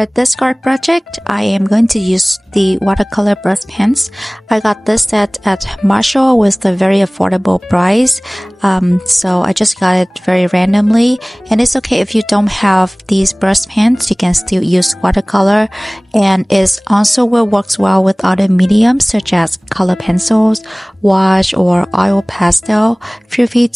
For this card project, I am going to use the watercolor brush pens. I got this set at Marshall with a very affordable price. Um, so I just got it very randomly. And it's okay if you don't have these brush pens, you can still use watercolor. And it also will works well with other mediums such as color pencils, gouache, or oil pastel. Feel free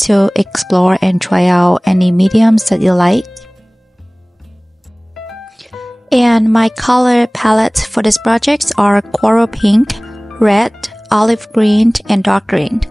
to explore and try out any mediums that you like. And my color palette for this project are coral pink, red, olive green, and dark green.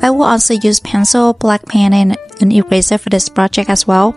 I will also use pencil, black pen, and an eraser for this project as well.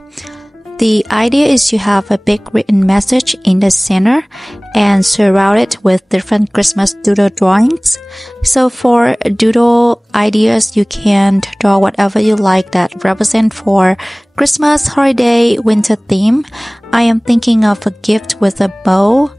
The idea is to have a big written message in the center and surround it with different Christmas doodle drawings. So for doodle ideas, you can draw whatever you like that represent for Christmas, holiday, winter theme. I am thinking of a gift with a bow,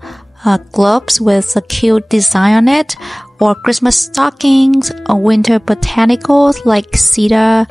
uh, globes with a cute design on it, or Christmas stockings, or winter botanicals like cedar,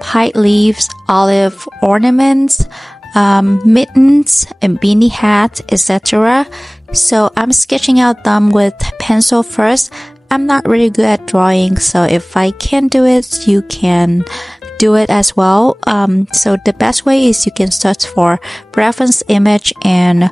pine leaves, olive ornaments, um, mittens, and beanie hat, etc. So I'm sketching out them with pencil first. I'm not really good at drawing, so if I can do it, you can do it as well. Um, so the best way is you can search for reference image and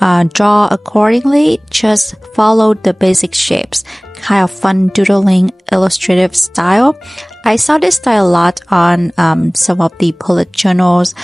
uh, draw accordingly. Just follow the basic shapes. Kind of fun doodling illustrative style. I saw this style a lot on um, some of the bullet journals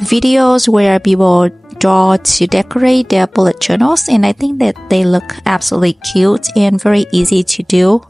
videos where people draw to decorate their bullet journals and I think that they look absolutely cute and very easy to do.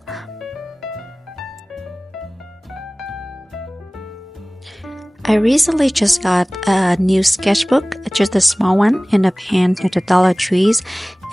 I recently just got a new sketchbook, just a small one, and a pen at the Dollar Trees.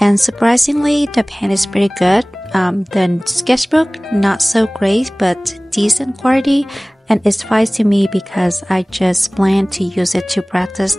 And surprisingly, the pen is pretty good. Um, the sketchbook, not so great, but decent quality and it's fine to me because I just plan to use it to practice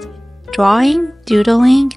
drawing, doodling.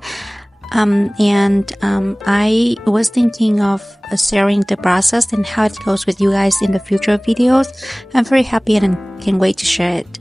Um, and um, I was thinking of sharing the process and how it goes with you guys in the future videos. I'm very happy and can't wait to share it.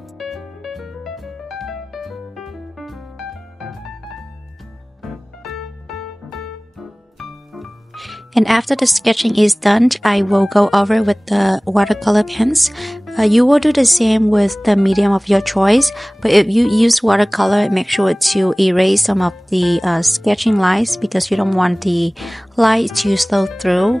And after the sketching is done, I will go over with the watercolor pens. Uh, you will do the same with the medium of your choice, but if you use watercolor, make sure to erase some of the uh, sketching lines because you don't want the light to slow through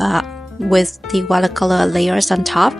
uh, with the watercolor layers on top.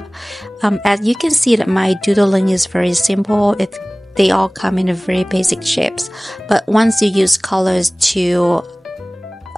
Um, as you can see that my doodling is very simple. It, they all come in very basic shapes, but once you use colors to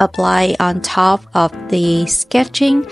apply on top of the sketching,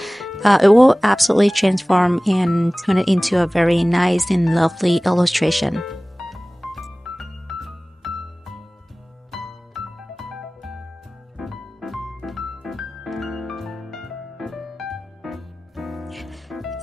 uh, it will absolutely transform and turn it into a very nice and lovely illustration.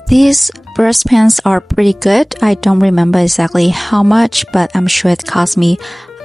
These brush pens are pretty good. I don't remember exactly how much, but I'm sure it cost me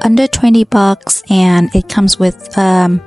under 20 bucks and it comes with um,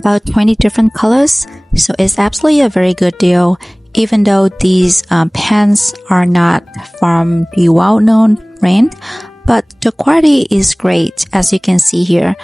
about 20 different colors. So it's absolutely a very good deal, even though these um, pens are not from the well-known brand, but the quality is great as you can see here.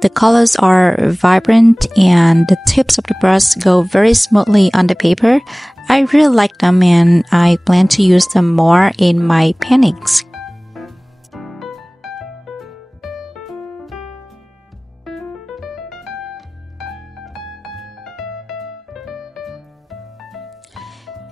The colors are vibrant and the tips of the brush go very smoothly on the paper. I really like them and I plan to use them more in my paintings.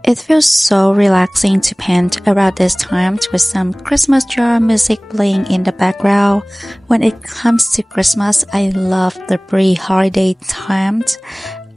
It feels so relaxing to paint around this time with some Christmas jar music playing in the background. When it comes to Christmas, I love the pre-holiday times.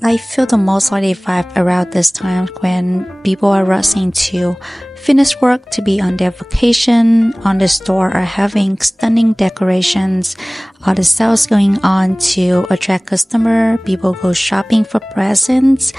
I feel the most holiday vibe around this time when people are rushing to finish work to be on their vacation, on the store are having stunning decorations, all the sales going on to attract customer, people go shopping for presents,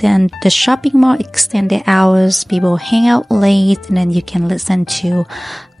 then the shopping mall extended hours, people hang out late, and then you can listen to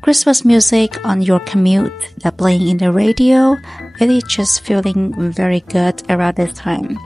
Christmas music on your commute that playing in the radio. Really just feeling very good around this time.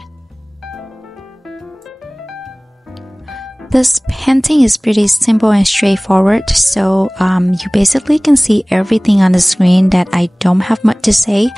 This painting is pretty simple and straightforward, so um, you basically can see everything on the screen that I don't have much to say.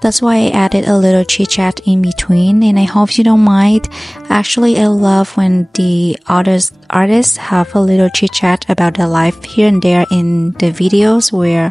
That's why I added a little chit chat in between and I hope you don't mind. Actually, I love when the artists, artists have a little chit chat about their life here and there in the videos where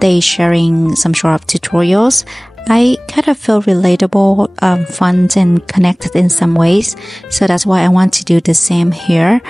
they sharing some sort of tutorials. I kind of feel relatable, um, fun, and connected in some ways. So that's why I want to do the same here.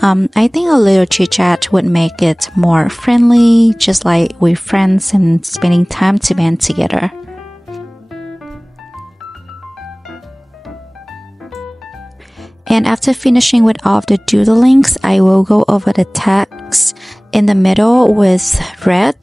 Um, I think a little chit chat would make it more friendly, just like with friends and spending time to band together. And after finishing with all of the doodlings, I will go over the text in the middle with red.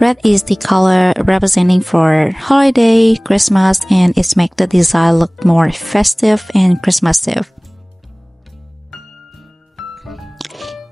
Red is the color representing for holiday, Christmas, and it's make the design look more festive and Christmassy.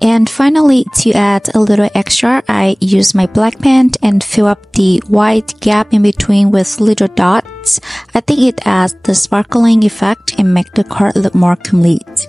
And finally, to add a little extra, I use my black pen and fill up the white gap in between with little dots. I think it adds the sparkling effect and make the card look more complete.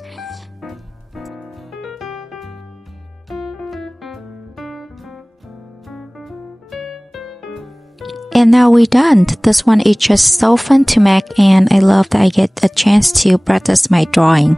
And now we're done. This one is just so fun to make and I love that I get a chance to practice my drawing.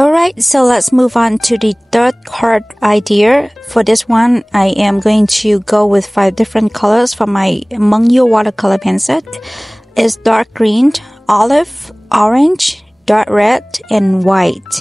Alright, so let's move on to the third card idea. For this one, I am going to go with five different colors from my Mengyo watercolor pen set. It's dark green, olive, orange, dark red, and white.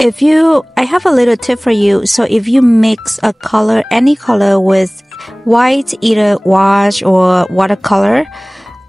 If you, I have a little tip for you. So if you mix a color, any color with white, either gouache or watercolor,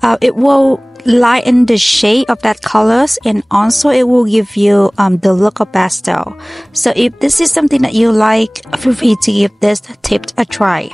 uh, it will lighten the shade of that colors and also it will give you um, the look of pastel. So if this is something that you like, feel free to give this tip a try.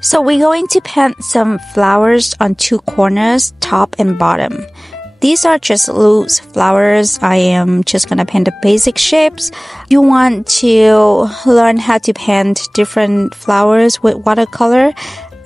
So we're going to paint some flowers on two corners, top and bottom. These are just loose flowers. I am just gonna paint the basic shapes. You want to learn how to paint different flowers with watercolor.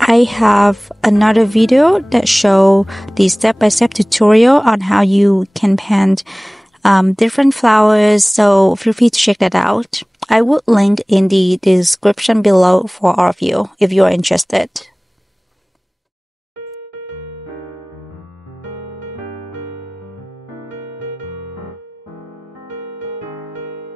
I have another video that show the step-by-step tutorial on how you can paint um, different flowers. So feel free to check that out. I would link in the description below for all of you if you are interested.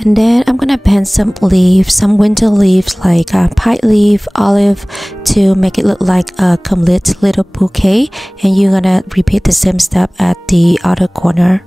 And then I'm gonna bend some leaves some winter leaves like a pine leaf olive to make it look like a complete little bouquet. And you're gonna repeat the same step at the other corner.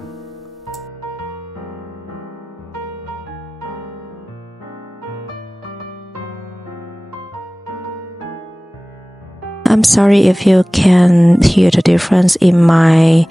I'm sorry if you can hear the difference in my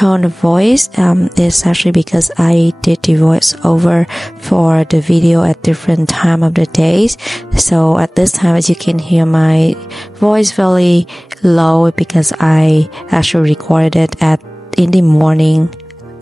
tone of voice um, is actually because I did the voiceover for the video at different time of the days. So at this time, as you can hear, my voice very low because I actually recorded it at in the morning.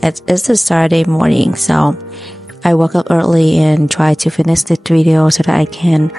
It's, it's a Saturday morning, so I woke up early and try to finish the video so that I can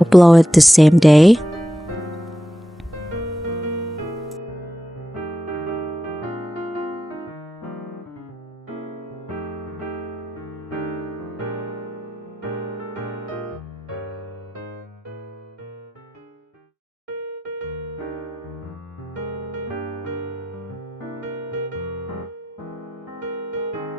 upload it the same day.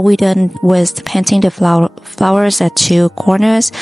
We done with painting the flower, flowers at two corners.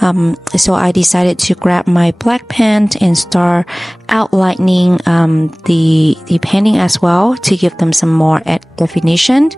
Um, so I decided to grab my black pen and start outlining um, the the painting as well to give them some more definition.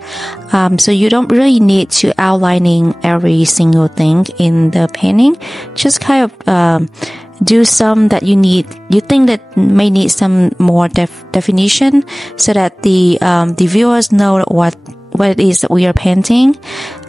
Um, so you don't really need to outlining every single thing in the painting. Just kind of um, do some that you need you think that may need some more def- definition so that the um, the viewers know what what it is that we are painting.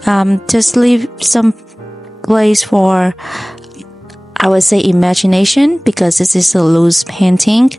Um, just leave some place for, I would say, imagination because this is a loose painting.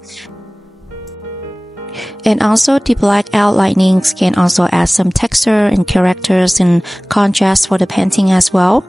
And also the black outlinings can also add some texture and characters and contrast for the painting as well.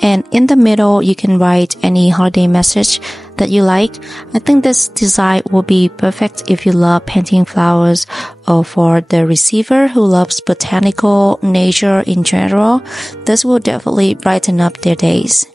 And in the middle, you can write any holiday message that you like. I think this design will be perfect if you love painting flowers or for the receiver who loves botanical nature in general. This will definitely brighten up their days.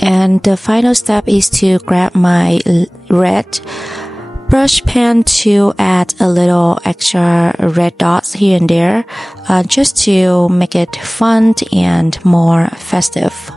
And the final step is to grab my red brush pen to add a little extra red dots here and there uh, just to make it fun and more festive.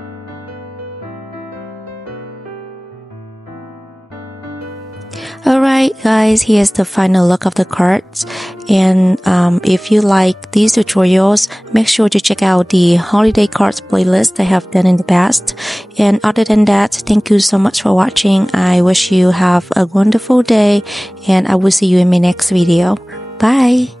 Alright guys, here's the final look of the cards. And um, if you like these tutorials, make sure to check out the holiday cards playlist I have done in the past. And other than that, thank you so much for watching. I wish you have a wonderful day and I will see you in my next video. Bye!